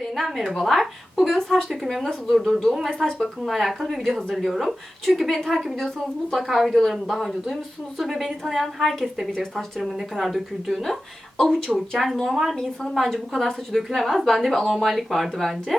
Yeniden merhabalar. Bugün saç dökülmemi nasıl durdurduğum ve saç bakımına alakalı bir video hazırlıyorum. Çünkü beni takip ediyorsanız mutlaka videolarımı daha önce duymuşsunuzdur ve beni tanıyan herkes de bilir saçlarımın ne kadar döküldüğünü. Avuç avuç yani normal bir insanın bence bu kadar saçı dökülemez. Bende bir anormallik vardı bence.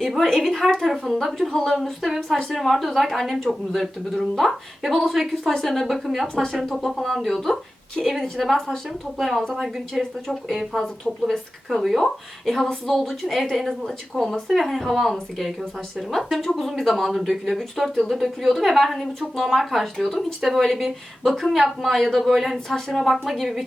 Ee, Böyle evin her tarafında bütün halıların üstünde benim saçlarım vardı. Özellikle annem çok muzdaripti bu durumda. Ve bana sürekli saçlarına bakım yap, saçlarını topla falan diyordu. Ki evin içinde ben saçlarımı toplayamam. Zaten gün içerisinde çok e, fazla toplu ve sıkı kalıyor. E, havasız olduğu için evde en azından açık olması ve hani hava alması gerekiyor saçlarımın. Saçlarım çok uzun bir zamandır dökülüyor. 3-4 yıldır dökülüyordu ve ben hani bu çok normal karşılıyordum. Hiç de böyle bir bakım yapma ya da böyle hani saçlarıma bakma gibi bir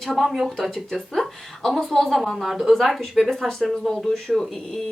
çabam yoktu açıkçası. Ama son zamanlarda özellikle şu bebe saçlarımızın olduğu şu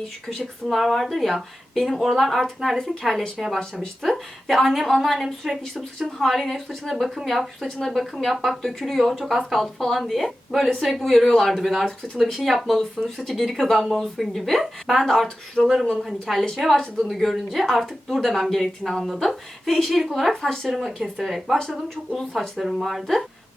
şu köşe kısımlar vardır ya benim oralar artık neredeyse kelleşmeye başlamıştı. Ve annem, anneannem sürekli işte bu saçın hali ne, şu saçına bakım yap, şu saçına bakım yap, bak dökülüyor, çok az kaldı falan diye. Böyle sürekli uyarıyorlardı beni artık saçında bir şey yapmalısın, saçı geri kazanmalısın gibi. Ben de artık şuralarımın hani kelleşmeye başladığını görünce artık dur demem gerektiğini anladım. Ve işe ilk olarak saçlarımı kestirerek başladım. Çok uzun saçlarım vardı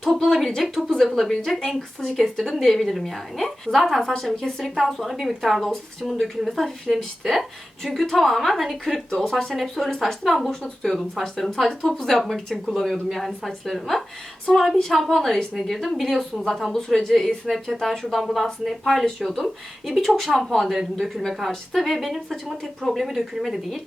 toplanabilecek, topuz yapılabilecek en kısa saçı kestirdim diyebilirim yani. Zaten saçlarımı kestirdikten sonra bir miktarda olsa saçımın dökülmesi hafiflemişti. Çünkü tamamen hani kırıktı. O saçların hepsi ölü saçtı. Ben boşuna tutuyordum saçlarımı. Sadece topuz yapmak için kullanıyordum yani saçlarımı. Sonra bir şampuan arayışına girdim. Biliyorsunuz zaten bu süreci Snapchat'ten şuradan buradan sizinle paylaşıyordum. E, Birçok şampuan denedim dökülme karşıtı ve benim saçımın tek problemi dökülme de değil.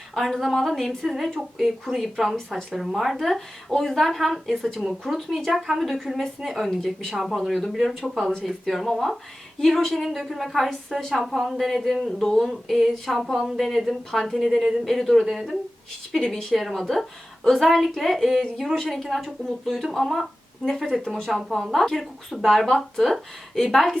Aynı zamanda nemsiz ve çok e, kuru yıpranmış saçlarım vardı. O yüzden hem e, saçımı kurutmayacak hem de dökülmesini önleyecek bir şampuan arıyordum. Biliyorum çok fazla şey istiyorum ama Yves Rocher'in dökülme karşısı şampuanını denedim. Doğu'nun e, şampuanını denedim. Pantene'i denedim. Elidor'u denedim. Hiçbiri bir işe yaramadı. Özellikle e, Yves Rocher'inkinden çok umutluydum ama nefret ettim o şampuandan. Bir kere kokusu berbattı. E, belki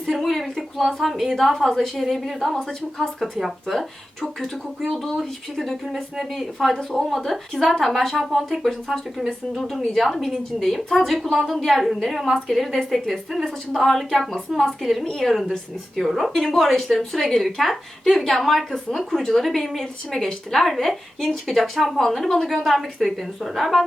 serumuyla birlikte kullansam e, daha fazla işe yarayabilirdi ama saçımı kas katı yaptı. Çok kötü kokuyordu. Hiçbir şekilde dökülmesine bir faydası olmadı. Ki zaten ben şampuanın tek başına saç dökülmesini durdurmayacağını bilincindeyim. Sadece kullandığım diğer ürünleri ve maskeleri desteklesin ve saçımda ağırlık yapmasın, maskelerimi iyi arındırsın istiyorum. Benim bu arayışlarım süre gelirken Revgen markasının kurucuları benimle iletişime geçtiler ve yeni çıkacak şampuanları bana göndermek istediklerini söylediler. Ben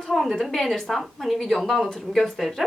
tamam dedim. Beğenirsem hani videomda anlatırım, gösteririm.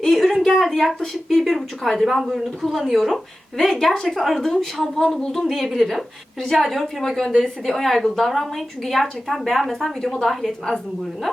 Ee, ürün geldi yaklaşık bir, bir buçuk aydır ben bu ürünü kullanıyorum. Ve gerçekten aradığım şampuanı buldum diyebilirim. Rica ediyorum firma gönderisi diye önyargılı davranmayın. Çünkü gerçekten beğenmesem videoma dahil etmezdim bu ürünü.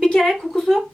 Bir kere kokusu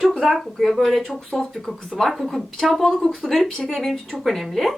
çok güzel kokuyor. Böyle çok soft bir kokusu var. Koku, şampuanın kokusu garip bir şekilde benim için çok önemli.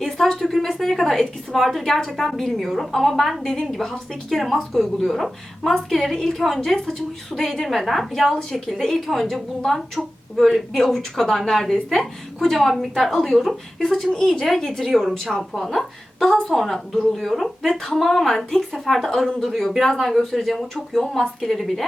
E, saç dökülmesine ne kadar etkisi vardır gerçekten bilmiyorum. Ama ben dediğim gibi haftada iki kere maske uyguluyorum. Maskeleri ilk önce saçımı hiç su değdirmeden yağlı şekilde ilk önce bundan çok böyle bir avuç kadar neredeyse kocaman bir miktar alıyorum ve saçımı iyice yediriyorum şampuanı. Daha sonra duruluyorum ve tamamen tek seferde arındırıyor. Birazdan göstereceğim o çok yoğun maskeleri bile.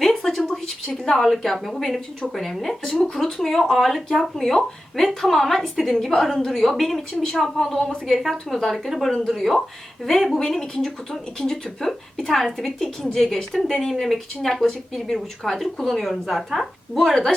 Ve saçımda hiçbir şekilde ağırlık yapmıyor. Bu benim için çok önemli. Saçımı kurutmuyor, ağırlık yapmıyor ve tamamen istediğim gibi arındırıyor. Benim için bir şampuanda olması gereken tüm özellikleri barındırıyor. Ve bu benim ikinci kutum, ikinci tüpüm. Bir tanesi bitti, ikinciye geçtim. Deneyimlemek için yaklaşık 1-1,5 aydır kullanıyorum zaten. Bu arada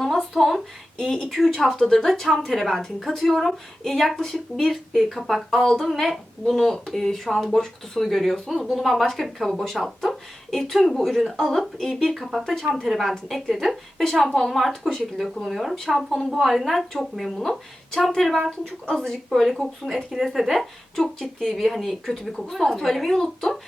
şampuanıma son 2-3 haftadır da çam terebentin katıyorum. E, Yaklaşık bir e, kapak aldım ve bunu e, şu an boş kutusunu görüyorsunuz. Bunu ben başka bir kaba boşalttım. E, Tüm bu ürünü alıp e, bir kapakta çam terebentin ekledim ve şampuanımı artık o şekilde kullanıyorum. Şampuanın bu halinden çok memnunum. Çam terebentin çok azıcık böyle kokusunu etkilese de çok ciddi bir hani kötü bir kokusu olmuyor. Söylemeyi unuttum.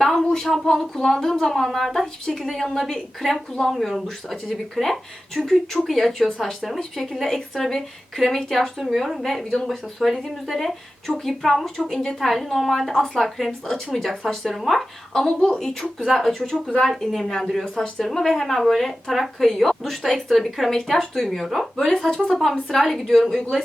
Ben bu şampuanı kullandığım zamanlarda hiçbir şekilde yanına bir krem kullanmıyorum. Duş açıcı bir krem. Çünkü çok iyi açıyor saçlarımı. Hiçbir şekilde ekstra bir kreme ihtiyaç duymuyorum ve videonun başında söylediğim üzere çok yıpranmış, çok ince telli. Normalde asla kremsiz açılmayacak saçlarım var. Ama bu çok güzel açıyor, çok güzel nemlendiriyor saçlarımı ve hemen böyle tarak kayıyor. Duşta ekstra bir kreme ihtiyaç duymuyorum. Böyle saçma sapan bir sırayla gidiyorum. Uygulayış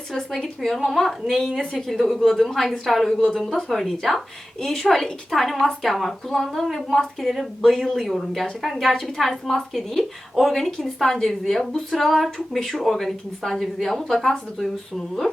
sırasına gitmiyorum ama neyi ne şekilde uyguladığımı, hangi sırayla uyguladığımı da söyleyeceğim. E, şöyle iki tane maskem var kullandığım ve bu maskelere bayılıyorum gerçekten. Gerçi bir tanesi maske değil. Organik Hindistan cevizi yağı. Bu sıralar çok meşhur organik Hindistan cevizi yağı. Mutlaka siz de duymuşsunuzdur.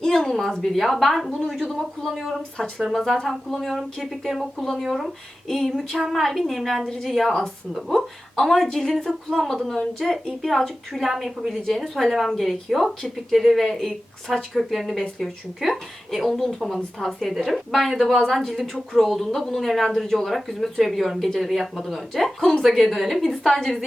İnanılmaz bir yağ. Ben bunu vücuduma kullanıyorum. Saçlarıma zaten kullanıyorum. Kirpiklerime kullanıyorum. Ee, mükemmel bir nemlendirici yağ aslında bu. Ama cildinize kullanmadan önce e, birazcık tüylenme yapabileceğini söylemem gerekiyor. Kirpikleri ve e, saç köklerini besliyor çünkü. E, Onu da unutmamanızı tavsiye ederim. Ben ya da bazen cildim çok kuru olduğunda bunu nemlendirici olarak yüzüme sürebiliyorum geceleri yatmadan önce. Konumuza geri dönelim. Hindistan cevizi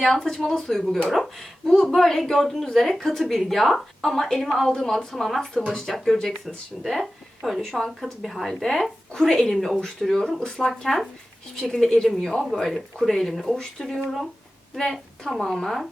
yağını saçıma nasıl uyguluyorum? Bu böyle gördüğünüz üzere katı bir yağ. Ama elime aldığım anda tamamen sıvılaşacak. Göreceksiniz şimdi. Böyle şu an katı bir halde. Kuru elimle ovuşturuyorum. Islakken hiçbir şekilde erimiyor. Böyle kuru elimle ovuşturuyorum. Ve tamamen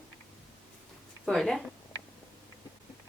böyle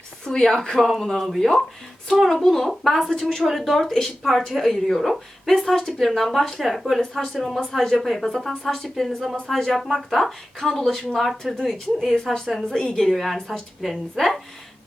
sıvı yağ kıvamını alıyor. Sonra bunu ben saçımı şöyle 4 eşit parçaya ayırıyorum. Ve saç diplerimden başlayarak böyle saçlarıma masaj yapa yapa. Zaten saç diplerinize masaj yapmak da kan dolaşımını arttırdığı için e, saçlarınıza iyi geliyor yani saç diplerinize.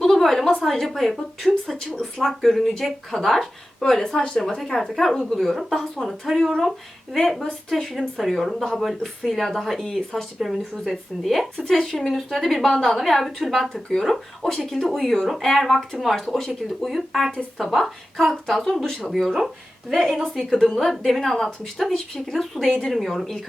Bunu böyle masaj yapa yapa tüm saçım ıslak görünecek kadar böyle saçlarıma teker teker uyguluyorum. Daha sonra tarıyorum ve böyle streç film sarıyorum. Daha böyle ısıyla daha iyi saç diplerime nüfuz etsin diye. Streç filmin üstüne de bir bandana veya bir tülbent takıyorum. O şekilde uyuyorum. Eğer vaktim varsa o şekilde uyuyup ertesi sabah kalktıktan sonra duş alıyorum. Ve nasıl yıkadığımı da demin anlatmıştım. Hiçbir şekilde su değdirmiyorum ilk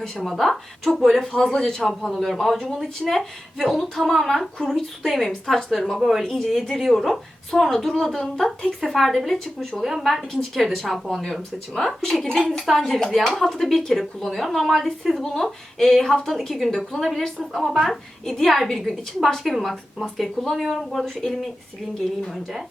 aşamada. Çok böyle fazlaca şampuan alıyorum avucumun içine ve onu tamamen kuru hiç su değmemiş saçlarıma böyle iyice yediriyorum. Sonra duruladığında tek seferde bile çıkmış oluyor. Ben ikinci kere de şampuanlıyorum saçımı. Bu şekilde Hindistan cevizi yağını haftada bir kere kullanıyorum. Normalde siz bunu e, haftanın iki günde kullanabilirsiniz ama ben e, diğer bir gün için başka bir mas- maske kullanıyorum. Bu arada şu elimi sileyim geleyim önce.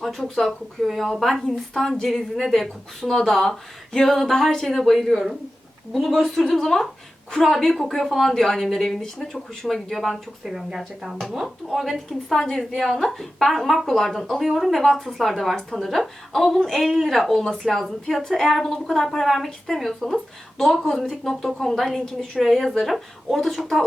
Ay çok güzel kokuyor ya. Ben Hindistan cevizine de, kokusuna da, yağına da her şeyine bayılıyorum. Bunu böyle sürdüğüm zaman kurabiye kokuyor falan diyor annemler evin içinde. Çok hoşuma gidiyor. Ben çok seviyorum gerçekten bunu. Organik Hindistan cevizi yağını ben makrolardan alıyorum ve Watsons'larda var sanırım. Ama bunun 50 lira olması lazım fiyatı. Eğer buna bu kadar para vermek istemiyorsanız doğakozmetik.com'da linkini şuraya yazarım. Orada çok daha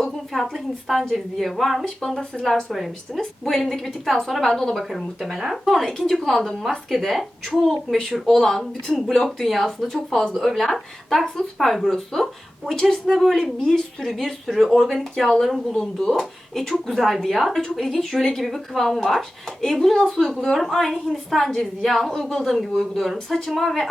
uygun fiyatlı Hindistan cevizi yağı varmış. Bana da sizler söylemiştiniz. Bu elimdeki bittikten sonra ben de ona bakarım muhtemelen. Sonra ikinci kullandığım maskede çok meşhur olan, bütün blog dünyasında çok fazla övülen Dax'ın Super Gross'u. Bu içerisinde böyle bir sürü bir sürü organik yağların bulunduğu e, çok güzel bir yağ ve çok ilginç jöle gibi bir kıvamı var. E, bunu nasıl uyguluyorum? Aynı Hindistan cevizi yağını uyguladığım gibi uyguluyorum. Saçıma ve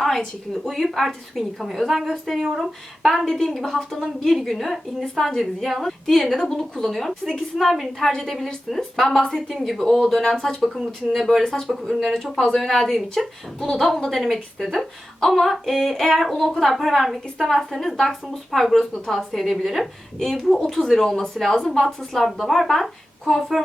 aynı şekilde uyuyup ertesi gün yıkamaya özen gösteriyorum. Ben dediğim gibi haftanın bir günü Hindistan cevizi yağını, diğerinde de bunu kullanıyorum. Siz ikisinden birini tercih edebilirsiniz. Ben bahsettiğim gibi o dönem saç bakım rutinine böyle saç bakım ürünlerine çok fazla yöneldiğim için bunu da onda denemek istedim. Ama e, eğer ona o kadar para vermek istemezseniz Dax'ın bu Super Gross'unu tavsiye edebilirim. E, bu 30 lira olması lazım. Watsons'larda da var. Ben kuaför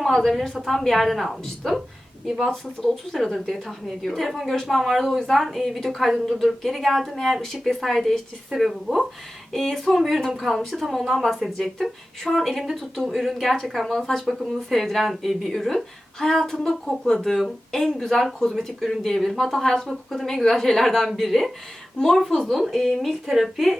malzemeleri satan bir yerden almıştım. E, Watsons'ta da 30 liradır diye tahmin ediyorum. Bir telefon görüşmem vardı o yüzden e, video kaydını durdurup geri geldim. Eğer ışık vesaire değiştiyse sebebi bu. E, son bir ürünüm kalmıştı. Tam ondan bahsedecektim. Şu an elimde tuttuğum ürün gerçekten bana saç bakımını sevdiren e, bir ürün. Hayatımda kokladığım en güzel kozmetik ürün diyebilirim. Hatta hayatımda kokladığım en güzel şeylerden biri. Morphos'un e, Milk Therapy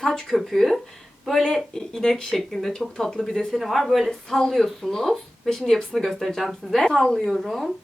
saç köpüğü. Böyle inek şeklinde çok tatlı bir deseni var. Böyle sallıyorsunuz. Ve şimdi yapısını göstereceğim size. Sallıyorum.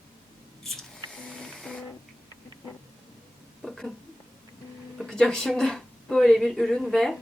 Bakın. Bakacak şimdi. Böyle bir ürün ve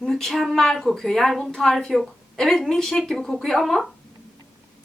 mükemmel kokuyor. Yani bunun tarifi yok. Evet milkshake gibi kokuyor ama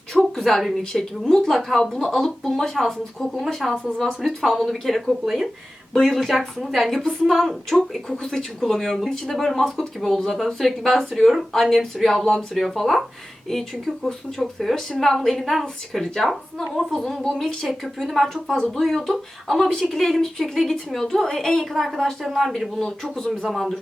çok güzel bir milkshake gibi. Mutlaka bunu alıp bulma şansınız, koklama şansınız varsa lütfen bunu bir kere koklayın. Bayılacaksınız. Yani yapısından çok e, kokusu için kullanıyorum bunu. İçinde böyle maskot gibi oldu zaten. Sürekli ben sürüyorum. Annem sürüyor, ablam sürüyor falan. E, çünkü kokusunu çok seviyoruz. Şimdi ben bunu elimden nasıl çıkaracağım? Aslında Morphos'un bu milkshake köpüğünü ben çok fazla duyuyordum. Ama bir şekilde elim hiçbir şekilde gitmiyordu. E, en yakın arkadaşlarımdan biri bunu çok uzun bir zamandır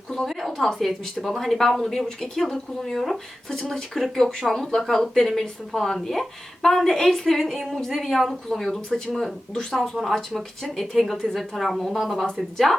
kullanıyor. Ve o tavsiye etmişti bana. Hani ben bunu bir buçuk iki yıldır kullanıyorum. Saçımda hiç kırık yok şu an. Mutlaka alıp denemelisin falan diye. Ben de Elsev'in e, mucizevi yağını kullanıyordum. Saçımı duştan sonra açmak için. E, Tangle Teaser tarağımla ondan da bahsedeceğim.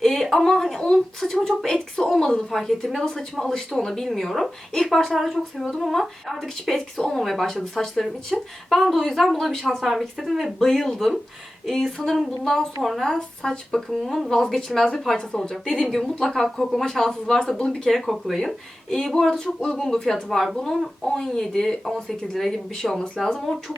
E, ama hani onun saçıma çok bir etkisi olmadığını fark ettim. Ya da saçıma alıştı ona bilmiyorum. İlk başlarda çok seviyordum ama artık hiçbir etkisi olmamaya başladı saçlarım için. Ben de o yüzden buna bir şans vermek istedim ve bayıldım. Ee, sanırım bundan sonra saç bakımımın vazgeçilmez bir parçası olacak. Dediğim gibi mutlaka koklama şansınız varsa bunu bir kere koklayın. Ee, bu arada çok uygun bir fiyatı var. Bunun 17-18 lira gibi bir şey olması lazım. O çok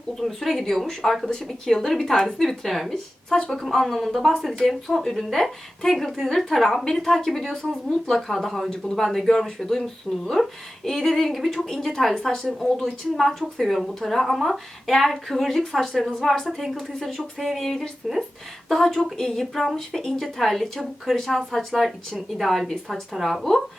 uzun bir süre gidiyormuş. Arkadaşım 2 yıldır bir tanesini bitirememiş. Saç bakım anlamında bahsedeceğim son üründe Tangle Teaser tarağım. Beni takip ediyorsanız mutlaka daha önce bunu ben de görmüş ve duymuşsunuzdur. Ee, dediğim gibi çok ince telli saçlarım olduğu için ben çok seviyorum bu tarağı ama eğer kıvırcık saçlarınız varsa Tangle Teaser'ı çok sevmeyebilirsiniz. Daha çok e, yıpranmış ve ince telli, çabuk karışan saçlar için ideal bir saç tarağı bu.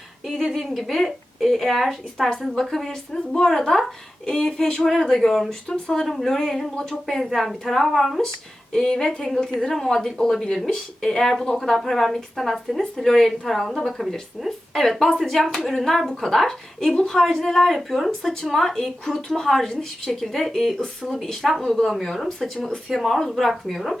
E, dediğim gibi e, eğer isterseniz bakabilirsiniz. Bu arada e, Fashionera'da görmüştüm. Sanırım L'Oreal'in buna çok benzeyen bir tarağı varmış. E, ve Tangle Teaser'a muadil olabilirmiş. E, eğer buna o kadar para vermek istemezseniz L'Oreal'in tarağına da bakabilirsiniz. Evet bahsedeceğim tüm ürünler bu kadar. E, bunun harici neler yapıyorum? Saçıma e, kurutma haricinde hiçbir şekilde e, ısılı bir işlem uygulamıyorum. Saçımı ısıya maruz bırakmıyorum.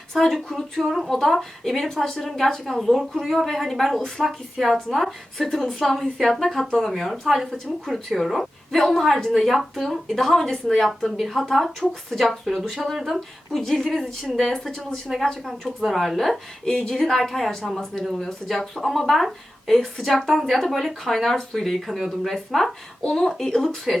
Sadece kurutuyorum. O da e, benim saçlarım gerçekten zor kuruyor ve hani ben o ıslak hissiyatına, sırtımın ıslanma hissiyatına katlanamıyorum. Sadece saçımı kurutuyorum. Ve onun haricinde yaptığım, e, daha öncesinde yaptığım bir hata çok sıcak suyla duş alırdım. Bu cildimiz için de, saçımız için de gerçekten çok zararlı. E, cildin erken yaşlanması neden oluyor sıcak su. Ama ben e, sıcaktan ziyade böyle kaynar suyla yıkanıyordum resmen. Onu e, ılık suya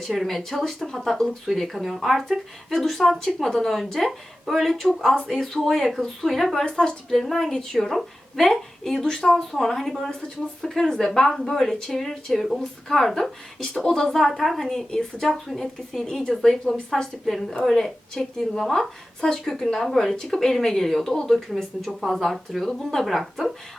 çevirmeye çalıştım. Hatta ılık suyla yıkanıyorum artık. Ve duştan çıkmadan önce böyle çok az e, soğuğa yakın suyla böyle saç diplerimden geçiyorum. Ve e, duştan sonra hani böyle saçımızı sıkarız ya ben böyle çevirir çevir onu sıkardım. İşte o da zaten hani e, sıcak suyun etkisiyle iyice zayıflamış saç diplerini öyle çektiğim zaman saç kökünden böyle çıkıp elime geliyordu. O dökülmesini çok fazla arttırıyordu. Bunu da bıraktım.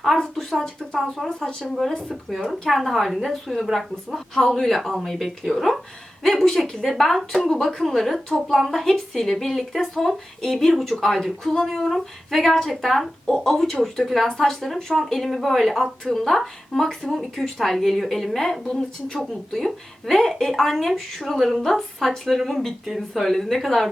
Artık duştan çıktıktan sonra saçlarımı böyle sıkmıyorum. Kendi halinde suyunu bırakmasını havluyla almayı bekliyorum. Ve bu şekilde ben tüm bu bakımları toplamda hepsiyle birlikte son e, bir buçuk aydır kullanıyorum. Ve gerçekten o avuç avuç dökülen saçlarım şu an elimi böyle attığımda maksimum 2-3 tel geliyor elime. Bunun için çok mutluyum. Ve e, annem şuralarımda saçlarımın bittiğini söyledi. Ne kadar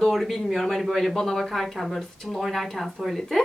doğru bilmiyorum. Hani böyle bana bakarken böyle saçımla oynarken söyledi.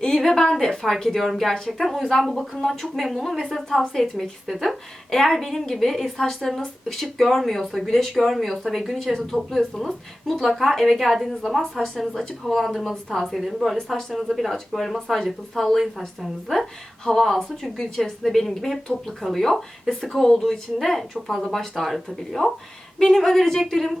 İyi ve ben de fark ediyorum gerçekten. O yüzden bu bakımdan çok memnunum ve size tavsiye etmek istedim. Eğer benim gibi e, saçlarınız ışık görmüyorsa, güneş görmüyorsa ve gün içerisinde topluyorsanız mutlaka eve geldiğiniz zaman saçlarınızı açıp havalandırmanızı tavsiye ederim. Böyle saçlarınıza birazcık böyle masaj yapın, sallayın saçlarınızı. Hava alsın. Çünkü gün içerisinde benim gibi hep toplu kalıyor. Ve sıkı olduğu için de çok fazla baş da ağrıtabiliyor. Benim önereceklerim,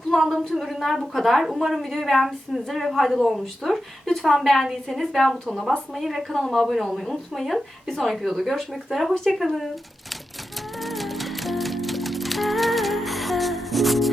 kullandığım tüm ürünler bu kadar. Umarım videoyu beğenmişsinizdir ve faydalı olmuştur. Lütfen beğendiyseniz beğen butonuna basmayı ve kanalıma abone olmayı unutmayın. Bir sonraki videoda görüşmek üzere. Hoşçakalın.